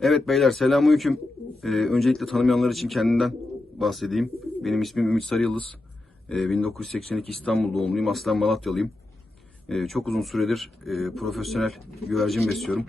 Evet beyler selamünaleyküm. Ee, öncelikle tanımayanlar için kendimden bahsedeyim. Benim ismim Ümit Sarıyıldız. Ee, 1982 İstanbul doğumluyum. Aslen Malatyalıyım. Ee, çok uzun süredir e, profesyonel güvercin besliyorum.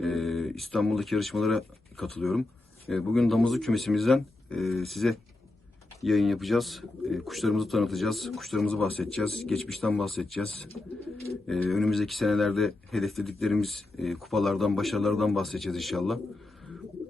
Ee, İstanbul'daki yarışmalara katılıyorum. Ee, bugün damızlık kümesimizden e, size yayın yapacağız. Ee, kuşlarımızı tanıtacağız. Kuşlarımızı bahsedeceğiz. Geçmişten bahsedeceğiz. Ee, önümüzdeki senelerde hedeflediklerimiz e, kupalardan, başarılardan bahsedeceğiz inşallah.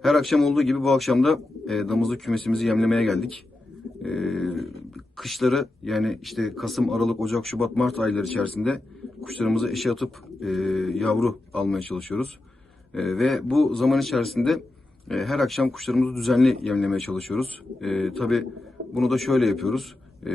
Her akşam olduğu gibi bu akşam da e, damızlık kümesimizi yemlemeye geldik. E, kışları yani işte Kasım, Aralık, Ocak, Şubat, Mart ayları içerisinde kuşlarımızı eşe atıp e, yavru almaya çalışıyoruz. E, ve bu zaman içerisinde e, her akşam kuşlarımızı düzenli yemlemeye çalışıyoruz. E, Tabii bunu da şöyle yapıyoruz. E,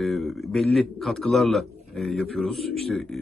belli katkılarla e, yapıyoruz. İşte e,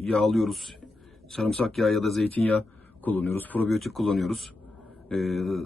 yağlıyoruz. Sarımsak yağı ya da zeytinyağı kullanıyoruz. Probiyotik kullanıyoruz e,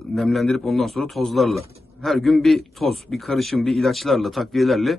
nemlendirip ondan sonra tozlarla her gün bir toz, bir karışım, bir ilaçlarla, takviyelerle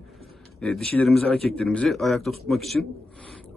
e, dişilerimizi, erkeklerimizi ayakta tutmak için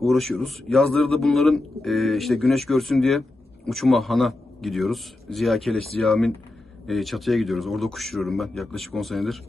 uğraşıyoruz. Yazları da bunların e, işte güneş görsün diye uçuma hana gidiyoruz. Ziya Keleş, Ziya Amin e, çatıya gidiyoruz. Orada kuşturuyorum ben yaklaşık 10 senedir.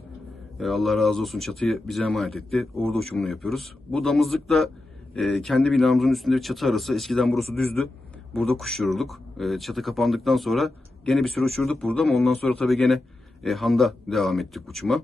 E, Allah razı olsun çatıyı bize emanet etti. Orada uçumunu yapıyoruz. Bu damızlıkta e, kendi binamızın üstünde bir çatı arası. Eskiden burası düzdü. Burada kuştururduk. E, çatı kapandıktan sonra gene bir süre uçurduk burada ama ondan sonra tabii gene e, handa devam ettik uçuma.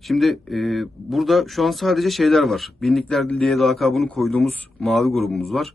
Şimdi e, burada şu an sadece şeyler var. Binlikler diye lakabını koyduğumuz mavi grubumuz var.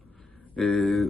E,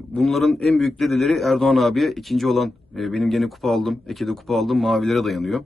bunların en büyük dedeleri Erdoğan abiye ikinci olan e, benim gene kupa aldım. Eke'de kupa aldım mavilere dayanıyor.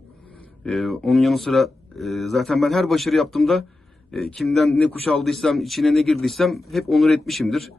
E, onun yanı sıra e, zaten ben her başarı yaptığımda e, kimden ne kuş aldıysam, içine ne girdiysem hep onur etmişimdir.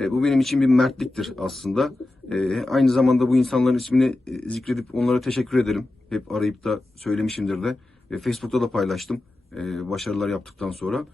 E, bu benim için bir mertliktir aslında. E, aynı zamanda bu insanların ismini e, zikredip onlara teşekkür ederim. Hep arayıp da söylemişimdir de. E, Facebook'ta da paylaştım e, başarılar yaptıktan sonra.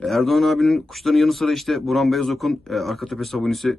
E, Erdoğan abinin kuşların yanı sıra işte Burhan Beyazok'un e, arka tepe sabunisi.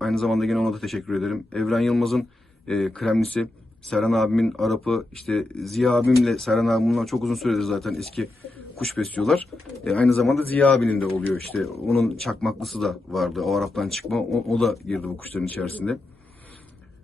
Aynı zamanda gene ona da teşekkür ederim. Evren Yılmaz'ın e, kremlisi. Serhan abimin Arap'ı, işte Ziya abimle Serhan abim bunlar çok uzun süredir zaten eski kuş besliyorlar. E, aynı zamanda Ziya abinin de oluyor işte. Onun çakmaklısı da vardı. O Arap'tan çıkma. O, o da girdi bu kuşların içerisinde.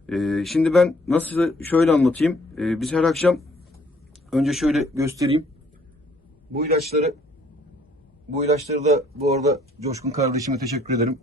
E, şimdi ben nasıl şöyle anlatayım. E, biz her akşam önce şöyle göstereyim. Bu ilaçları bu ilaçları da bu arada Coşkun kardeşime teşekkür ederim.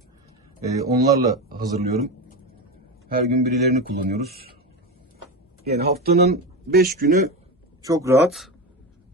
E, onlarla hazırlıyorum. Her gün birilerini kullanıyoruz. Yani haftanın 5 günü çok rahat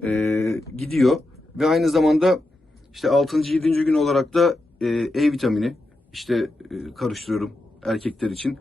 e, gidiyor. Ve aynı zamanda işte 6. 7. gün olarak da e, E vitamini işte e, karıştırıyorum erkekler için.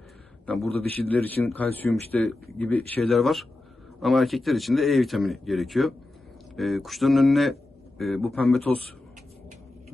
Yani burada dişiler için kalsiyum işte gibi şeyler var. Ama erkekler için de E vitamini gerekiyor. E, kuşların önüne e, bu pembe toz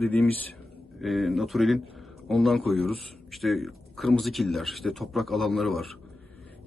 dediğimiz e, naturalin ondan koyuyoruz. İşte kırmızı killer, işte toprak alanları var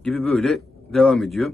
gibi böyle devam ediyor.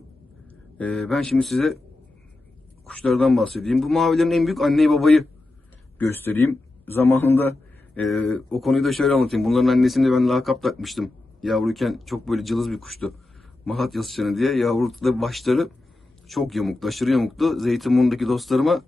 E, ben şimdi size kuşlardan bahsedeyim. Bu mavilerin en büyük anneyi babayı göstereyim. Zamanında e, o konuyu da şöyle anlatayım. Bunların annesini ben lakap takmıştım. Yavruyken çok böyle cılız bir kuştu. Mahatya sıçanı diye. Yavrulukta başları çok yamuktu, aşırı yamuktu. Zeytinburnu'ndaki dostlarıma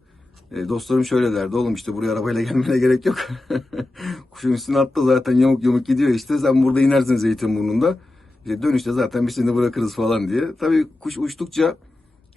e, dostlarım şöyle derdi. Oğlum işte buraya arabayla gelmene gerek yok. Kuşun üstüne attı zaten yamuk yamuk gidiyor işte. Sen burada inersin Zeytinburnu'nda. İşte dönüşte zaten biz seni bırakırız falan diye. Tabii kuş uçtukça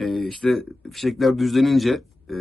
e, işte fişekler düzlenince e,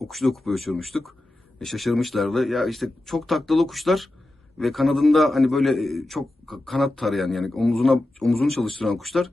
o kuşu da kupaya uçurmuştuk. E, şaşırmışlardı. Ya işte çok taklalı kuşlar ve kanadında hani böyle e, çok ka- kanat tarayan yani omuzuna omuzunu çalıştıran kuşlar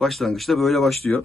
başlangıçta böyle başlıyor.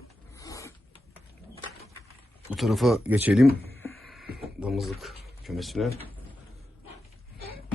Bu tarafa geçelim. Damızlık kümesine.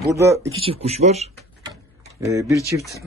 Burada iki çift kuş var. Ee, bir çift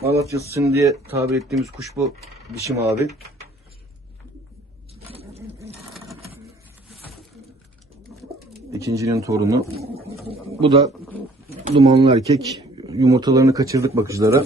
Malatya'sın diye tabir ettiğimiz kuş bu. Dişi mavi. İkincinin torunu. Bu da dumanlı erkek. Yumurtalarını kaçırdık bakıcılara.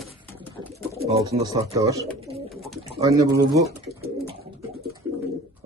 Altında sahte var. Anne baba bu.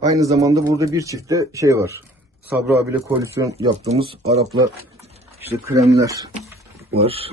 Aynı zamanda burada bir çifte şey var. Sabri abiyle koalisyon yaptığımız Arapla işte kremler var.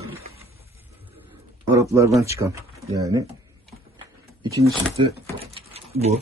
Araplardan çıkan yani. İkinci çifte bu.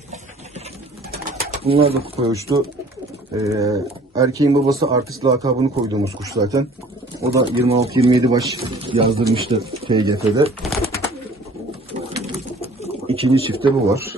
Bunlar da kupaya uçtu. Ee, erkeğin babası artist lakabını koyduğumuz kuş zaten. O da 26-27 baş yazdırmıştı TGF'de. ikinci çifte bu var.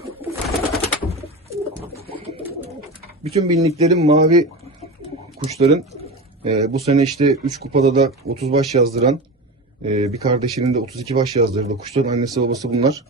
Bütün binliklerim mavi kuşların e, bu sene işte 3 kupada da 30 baş yazdıran e, bir kardeşinin de 32 baş yazdırdı. Kuşların annesi babası bunlar.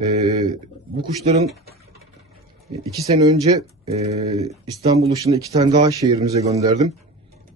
E, bu kuşların iki sene önce e, İstanbul dışında iki tane daha şehrimize gönderdim.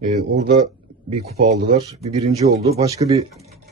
E, orada bir kupa aldılar. Bir birinci oldu. Başka bir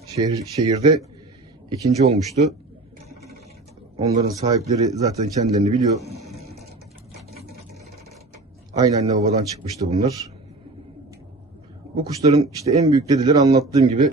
şehir, şehirde ikinci olmuştu. Onların sahipleri zaten kendilerini biliyor. Aynı anne babadan çıkmıştı bunlar. Bu kuşların işte en büyük dedileri anlattığım gibi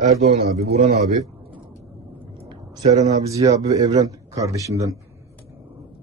Erdoğan abi, Burhan abi, Serhan abi, Ziya abi ve Evren kardeşimden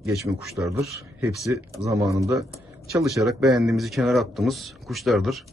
geçme kuşlardır. Hepsi zamanında çalışarak beğendiğimizi kenara attığımız kuşlardır.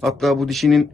Hatta bu dişinin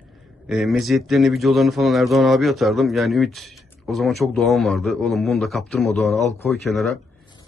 e, meziyetlerini, videolarını falan Erdoğan abi atardım. Yani Ümit o zaman çok Doğan vardı. Oğlum bunu da kaptırma Doğan'a al koy kenara.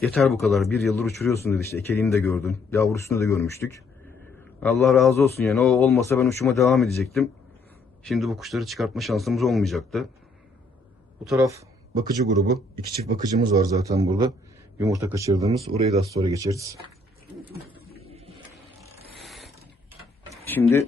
Yeter bu kadar. Bir yıldır uçuruyorsun dedi işte. Ekeliğini de gördün. Yavrusunu da görmüştük. Allah razı olsun yani. O olmasa ben uçuma devam edecektim. Şimdi bu kuşları çıkartma şansımız olmayacaktı. Bu taraf bakıcı grubu. İki çift bakıcımız var zaten burada. Yumurta kaçırdığımız. Orayı da sonra geçeriz. Şimdi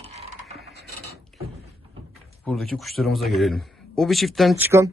buradaki kuşlarımıza gelelim. O bir çiftten çıkan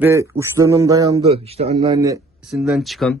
ve uçlarının dayandığı işte anneannesinden çıkan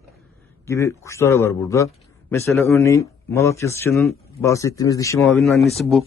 gibi kuşlar var burada. Mesela örneğin Malatya sıçanın bahsettiğimiz dişi mavinin annesi bu.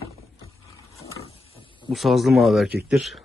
Bu sazlı mavi erkektir.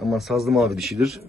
Ama sazlı mavi dişidir.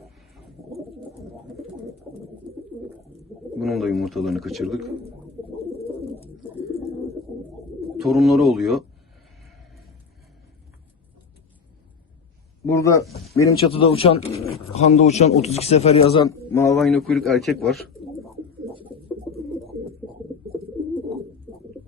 Bunun da yumurtalarını kaçırdık. Torunları oluyor. Burada benim çatıda uçan, handa uçan 32 sefer yazan mavi ayna kuyruk erkek var.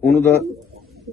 Onu da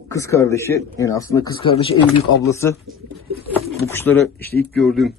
kız kardeşi, yani aslında kız kardeşi en büyük ablası. Bu kuşlara işte ilk gördüğüm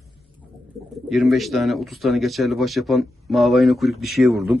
25 tane 30 tane geçerli baş yapan mavi ayna kuyruk dişiye vurdum.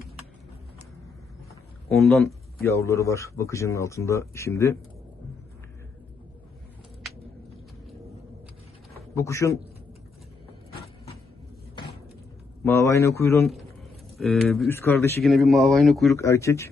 Ondan yavruları var bakıcının altında şimdi. Bu kuşun mavi ayna kuyruğun e, bir üst kardeşi yine bir mavi ayna kuyruk erkek.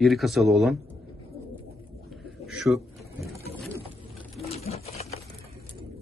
İri kasalı olan. Şu.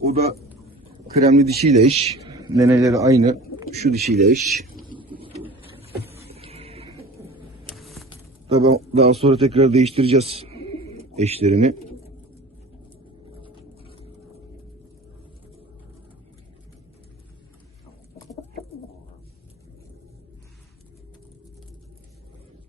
O da kremli dişiyle eş. Neneleri aynı. Şu dişiyle eş. Tabi daha sonra tekrar değiştireceğiz eşlerini.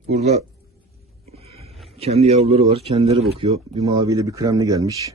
Burada kendi yavruları var. Kendileri bakıyor. Bir maviyle bir kremli gelmiş.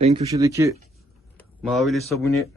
En köşedeki mavili sabuni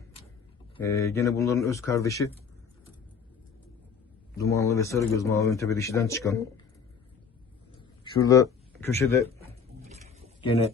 e, gene bunların öz kardeşi. Dumanlı ve sarı göz mavi öntepe dişiden çıkan. Şurada köşede gene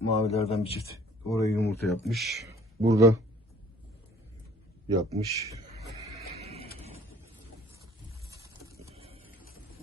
mavilerden bir çift oraya yumurta yapmış. Burada yapmış.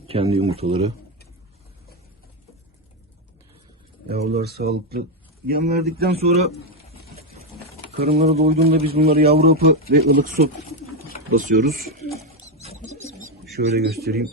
Kendi yumurtaları. Yavrular sağlıklı. Yem verdikten sonra karınları doyduğunda biz bunları yavru hapı ve ılık su basıyoruz. Şöyle göstereyim.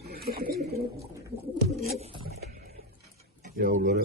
Yavrulara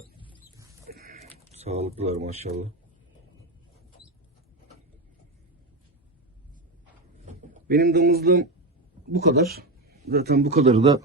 Sağlıklılar maşallah. Benim damızlığım bu kadar. Zaten bu kadarı da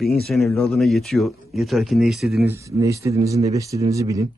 bir insan evladına yetiyor. Yeter ki ne istediğiniz, ne istediğinizi, ne beslediğinizi bilin.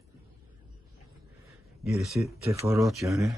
Gerisi teferruat yani.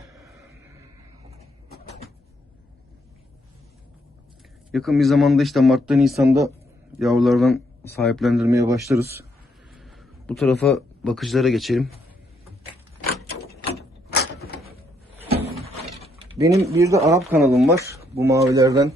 Yakın bir zamanda işte Mart'ta Nisan'da yavrulardan sahiplendirmeye başlarız. Bu tarafa bakıcılara geçelim. Benim bir de Arap kanalım var. Bu mavilerden.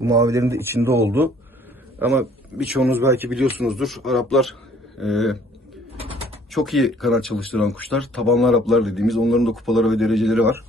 Bu mavilerin de içinde oldu. Ama birçoğunuz belki biliyorsunuzdur. Araplar e, çok iyi kanat çalıştıran kuşlar. Tabanlı Araplar dediğimiz. Onların da kupaları ve dereceleri var.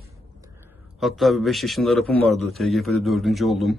Hatta bir 5 yaşında Arap'ım vardı. TGF'de 4. oldum.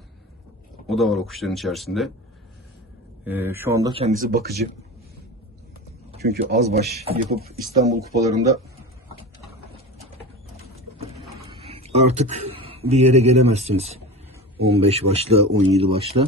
O da var o kuşların içerisinde. Ee, şu anda kendisi bakıcı. Çünkü az baş yapıp İstanbul kupalarında Artık bir yere gelemezsiniz. 15 başla, 17 başla.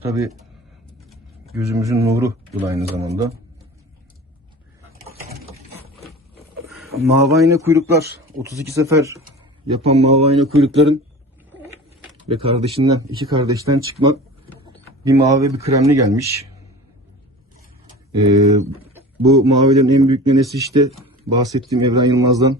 tabi gözümüzün nuru bu da aynı zamanda. Mavayne kuyruklar 32 sefer yapan mavayne kuyrukların ve kardeşinden iki kardeşten çıkma bir mavi bir kremli gelmiş. Ee, bu mavilerin en büyük nenesi işte bahsettiğim Evren Yılmaz'dan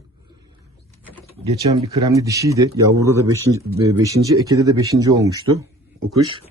geçen bir kremli dişiydi. Yavruda da 5. 5. ekede de 5. olmuştu o kuş.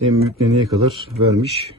En büyük neneye kadar vermiş.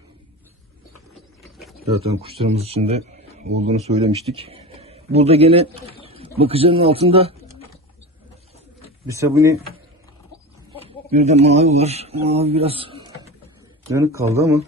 Zaten kuşlarımız içinde olduğunu söylemiştik. Burada gene bakıcının altında bir sabuni bir de mavi var. Mavi biraz yanık kaldı ama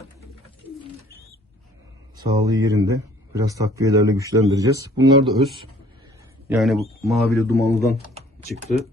sağlığı yerinde. Biraz takviyelerle güçlendireceğiz. Bunlar da öz. Yani bu mavili dumanlıdan çıktı.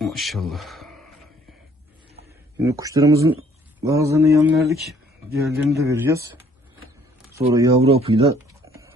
Maşallah. Şimdi kuşlarımızın bazılarına yem verdik. Diğerlerini de vereceğiz. Sonra yavru apıyla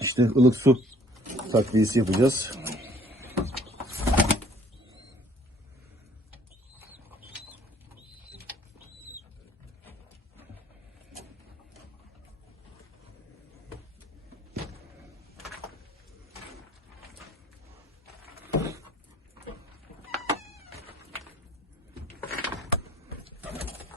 işte ılık su takviyesi yapacağız.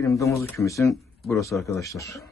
Benim damızlık kümesim burası arkadaşlar.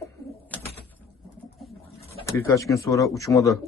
Birkaç gün sonra uçuma da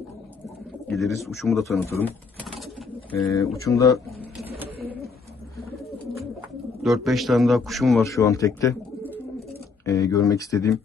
gideriz. Uçumu da tanıtırım. Ee, uçumda 4-5 tane daha kuşum var şu an tekte. Ee, görmek istediğim.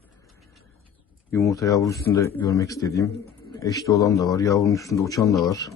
Yumurta yavru üstünde görmek istediğim. Eşli olan da var. Yavrunun üstünde uçan da var.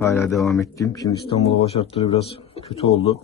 Hala devam ettiğim. Şimdi İstanbul hava biraz kötü oldu.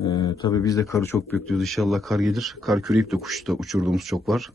Ee, tabii biz de karı çok bekliyoruz. İnşallah kar gelir. Kar küreyip de kuş da uçurduğumuz çok var.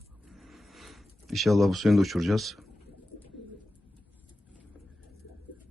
İnşallah bu sene de uçuracağız.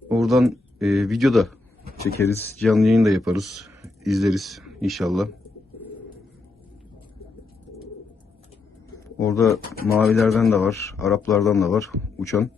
Oradan e, video da çekeriz. Canlı yayın da yaparız. izleriz inşallah. Orada mavilerden de var. Araplardan da var uçan.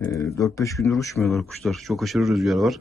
E, 4-5 gündür uçmuyorlar kuşlar. Çok aşırı rüzgar var.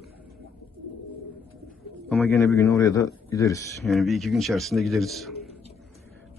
Ama gene bir gün oraya da gideriz. Yani bir iki gün içerisinde gideriz.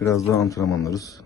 Biraz daha antrenmanlarız.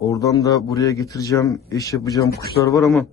Oradan da buraya getireceğim, eş yapacağım kuşlar var ama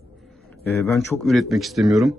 e, ben çok üretmek istemiyorum.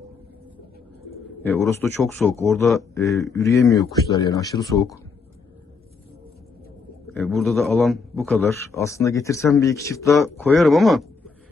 E, orası da çok soğuk. Orada e, üreyemiyor kuşlar yani aşırı soğuk. E, burada da alan bu kadar. Aslında getirsem bir iki çift daha koyarım ama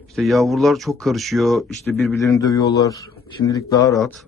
işte yavrular çok karışıyor. İşte birbirlerini dövüyorlar. Şimdilik daha rahat.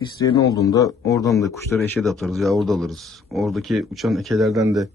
İsteyen olduğunda oradan da kuşları eşe de atarız ya orada alırız. Oradaki uçan ekelerden de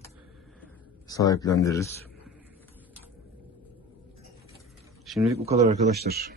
sahiplendiririz. Şimdilik bu kadar arkadaşlar.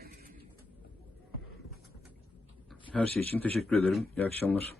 Her şey için teşekkür ederim. İyi akşamlar.